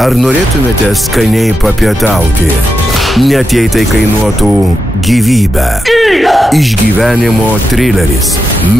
Ar norėtumėte skaniai papietauti? Net jei tai kainuotų gyvybę. Išgyvenimo trileris.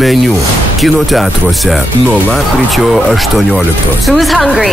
Meniu. Kino teatruose nuo lapkričio 18. Who's hungry?